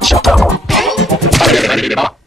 Shut up!